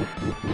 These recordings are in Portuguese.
you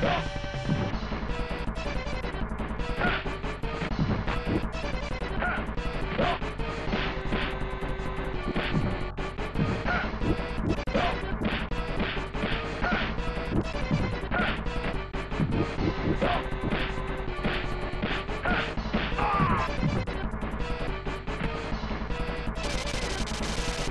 Stop.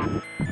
Ah!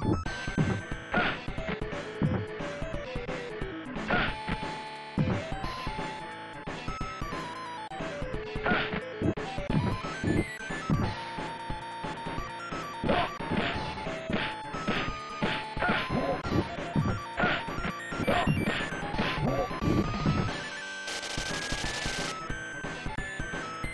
Thank you.